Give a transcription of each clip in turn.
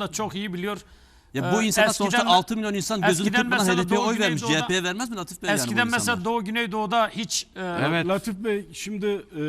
da çok iyi biliyor. Ya bu Ee, insanlar sonuçta eskiden- 6 milyon insan gözünü kırpmadan HDP'ye oy vermiş. CHP'ye vermez mi Latif Bey? yani Eskiden mesela insanlar? Doğu Güneydoğu'da hiç e, Evet. Latif Bey şimdi e,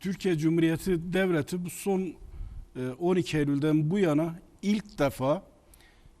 Türkiye Cumhuriyeti Devleti bu son e, 12 Eylül'den bu yana ilk defa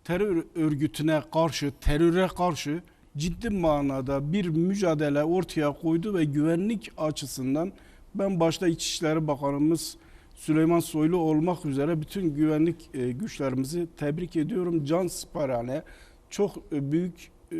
terör örgütüne karşı, teröre karşı ciddi manada bir mücadele ortaya koydu ve güvenlik açısından ben başta İçişleri Bakanımız Süleyman Soylu olmak üzere bütün güvenlik e, güçlerimizi tebrik ediyorum. Can siparhane çok e, büyük e,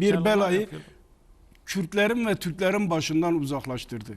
bir belayı. Kürtlerin ve Türklerin başından uzaklaştırdı.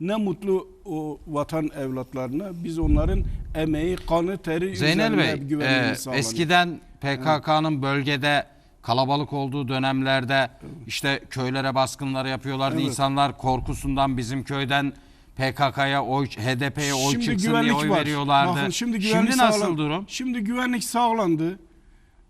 Ne mutlu o vatan evlatlarına. Biz onların emeği, kanı, teri Zeynel üzerine Bey, güvenliğini e, sağladık. eskiden PKK'nın bölgede kalabalık olduğu dönemlerde işte köylere baskınları yapıyorlardı. Evet. İnsanlar korkusundan bizim köyden PKK'ya oy, HDP'ye oy Şimdi çıksın diye oy var. veriyorlardı. Bakın şimdi güvenlik nasıl sağlan- durum? Şimdi güvenlik sağlandı.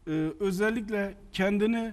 Ee, özellikle kendini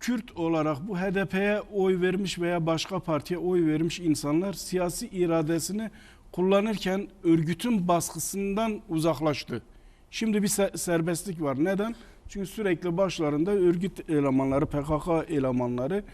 Kürt olarak bu HDP'ye oy vermiş veya başka partiye oy vermiş insanlar siyasi iradesini kullanırken örgütün baskısından uzaklaştı. Şimdi bir se- serbestlik var. Neden? Çünkü sürekli başlarında örgüt elemanları, PKK elemanları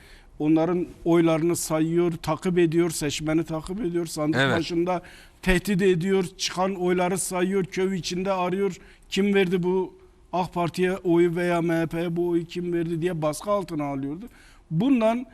onların oylarını sayıyor, takip ediyor, seçmeni takip ediyor, sandık Evet. başında tehdit ediyor, çıkan oyları sayıyor, köy içinde arıyor. Kim verdi bu AK Parti'ye oyu veya MHP'ye bu oyu kim verdi diye baskı altına alıyordu. Bundan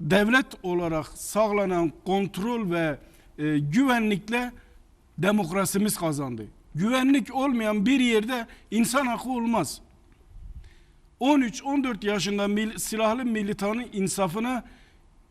devlet olarak sağlanan kontrol ve e, güvenlikle demokrasimiz kazandı. Güvenlik olmayan bir yerde insan hakkı olmaz. 13-14 yaşında mil, silahlı militanın insafına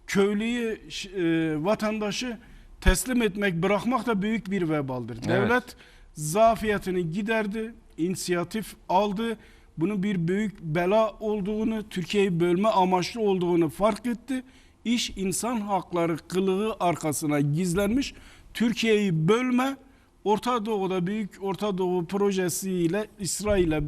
köylüyü, e, vatandaşı teslim etmek, bırakmak da büyük bir vebaldir. Evet. Devlet zafiyetini giderdi, inisiyatif aldı. Bunun bir büyük bela olduğunu, Türkiye'yi bölme amaçlı olduğunu fark etti. İş insan hakları kılığı arkasına gizlenmiş. Türkiye'yi bölme, Orta Doğu'da büyük Orta Doğu projesiyle İsrail'e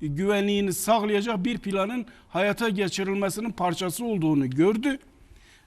güvenliğini sağlayacak bir planın hayata geçirilmesinin parçası olduğunu gördü.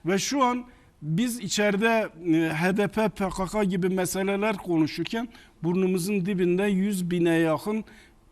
Ve şu an biz içeride e, HDP, PKK gibi meseleler konuşurken burnumuzun dibinde 100 bine yakın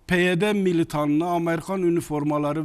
PYD militanına Amerikan üniformaları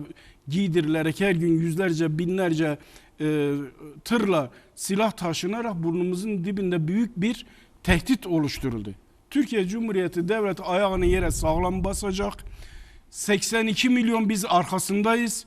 giydirilerek her gün yüzlerce binlerce e, tırla silah taşınarak burnumuzun dibinde büyük bir tehdit oluşturuldu. Türkiye Cumhuriyeti devlet ayağını yere sağlam basacak. 82 milyon biz arkasındayız.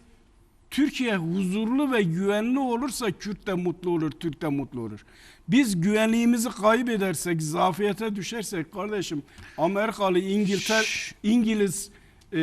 Türkiye huzurlu ve güvenli olursa Kürt de mutlu olur, Türk de mutlu olur. Biz güvenliğimizi kaybedersek, zafiyete düşersek kardeşim Amerikalı, İngiltere, İngiliz, e,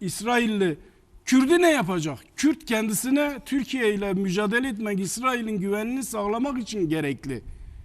İsrailli Kürt'ü ne yapacak? Kürt kendisine Türkiye ile mücadele etmek, İsrail'in güvenliğini sağlamak için gerekli.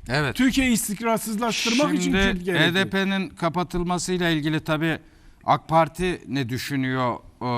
Evet. Türkiye'yi istikrarsızlaştırmak için Şimdi Kürt gerekli. HDP'nin kapatılmasıyla ilgili tabii AK Parti ne düşünüyor e,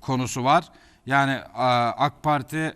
konusu var. Yani e, AK Parti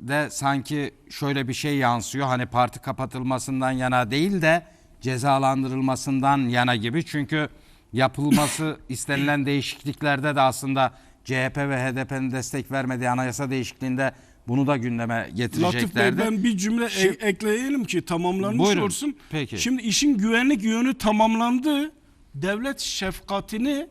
de sanki şöyle bir şey yansıyor. Hani parti kapatılmasından yana değil de cezalandırılmasından yana gibi. Çünkü yapılması istenilen değişikliklerde de aslında CHP ve HDP'nin destek vermediği anayasa değişikliğinde bunu da gündeme Latif Bey getireceklerdi. ben bir cümle e- Şimdi- ekleyelim ki tamamlanmış Buyurun. olsun. Peki. Şimdi işin güvenlik yönü tamamlandı. Devlet şefkatini,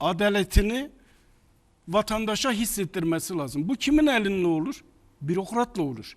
adaletini vatandaşa hissettirmesi lazım. Bu kimin elinde olur? Bürokratla olur.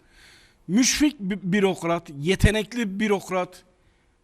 Müşfik bir bürokrat, yetenekli bürokrat,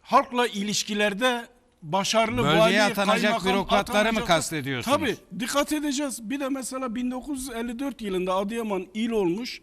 halkla ilişkilerde başarılı Bölgeye vali, atanacak bürokratları mı atanacak- kastediyorsunuz? Tabii dikkat edeceğiz. Bir de mesela 1954 yılında Adıyaman il olmuş.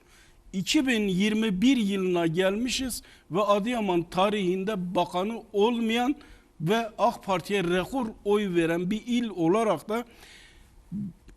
2021 yılına gelmişiz ve Adıyaman tarihinde bakanı olmayan ve AK Parti'ye rekor oy veren bir il olarak da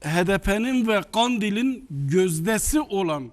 HDP'nin ve Kandil'in gözdesi olan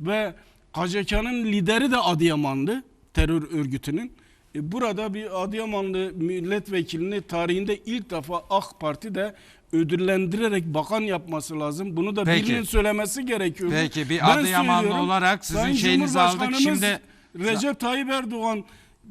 ve KCK'nın lideri de Adıyamanlı terör örgütünün. E, burada bir Adıyamanlı milletvekilini tarihinde ilk defa AK Parti de ödüllendirerek bakan yapması lazım. Bunu da Peki. birinin söylemesi gerekiyor. Peki, bir Adıyamanlı olarak sizin şeyinizi aldık. Şimdi- Recep Tayyip Erdoğan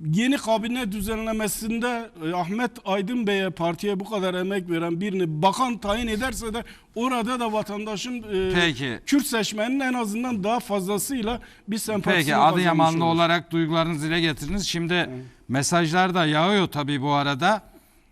yeni kabine düzenlemesinde e, Ahmet Aydın Bey'e partiye bu kadar emek veren birini bakan tayin ederse de orada da vatandaşın e, Peki. Kürt seçmeninin en azından daha fazlasıyla bir sempatisini Peki Adıyamanlı olur. olarak duygularınızı dile getirdiniz. Şimdi mesajlar da yağıyor tabii bu arada.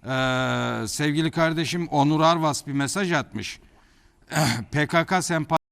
Ee, sevgili kardeşim Onur Arvas bir mesaj atmış. PKK sempati